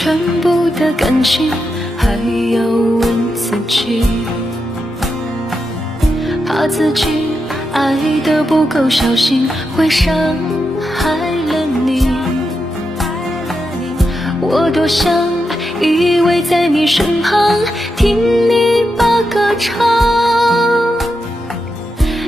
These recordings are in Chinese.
全部的感情，还要问自己，怕自己爱的不够小心，会伤害了你。我多想依偎在你身旁，听你把歌唱。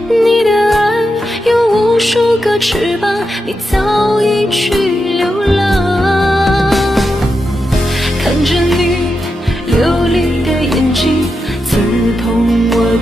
你的爱有无数个翅膀，你早已去流浪。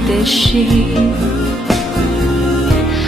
的心。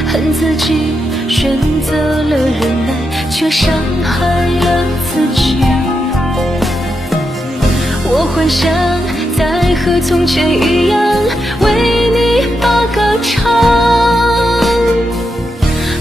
恨自己选择了忍耐，却伤害了自己。我幻想再和从前一样，为你把歌唱。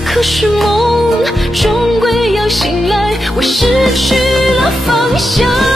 可是梦终归要醒来，我失去了方向。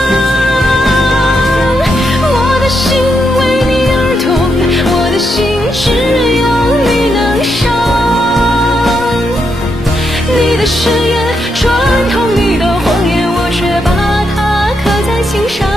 你的誓言穿透你的谎言，我却把它刻在心上。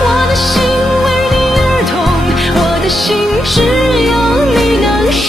我的心为你而痛，我的心只有你能伤。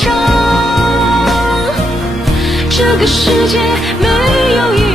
这个世界没有一